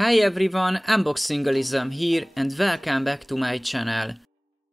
Hi everyone, Unboxingalism here and welcome back to my channel.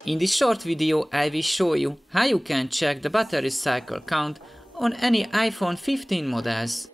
In this short video I will show you how you can check the battery cycle count on any iPhone 15 models.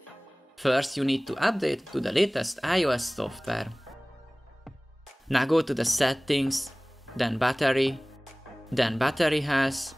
First you need to update to the latest iOS software. Now go to the settings, then battery, then battery health,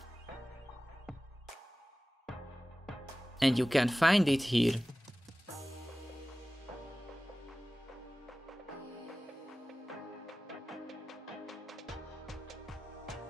and you can find it here.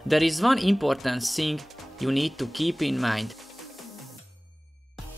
There is one important thing you need to keep in mind.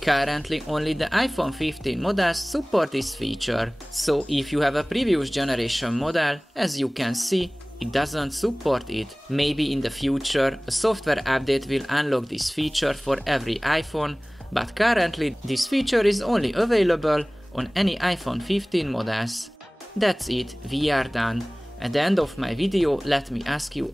Currently only the iPhone 15 models support this feature, so if you have a previous generation model, as you can see, it doesn't support it. Maybe in the future a software update will unlock this feature for every iPhone, but currently this feature is only available on any iPhone 15 models. That's it, we are done. At the end of my video, let me ask you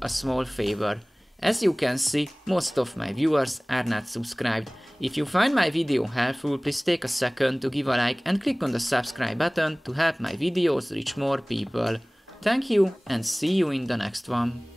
a small favor. As you can see, most of my viewers are not subscribed. If you find my video helpful, please take a second to give a like and click on the subscribe button to help my videos reach more people. Thank you and see you in the next one.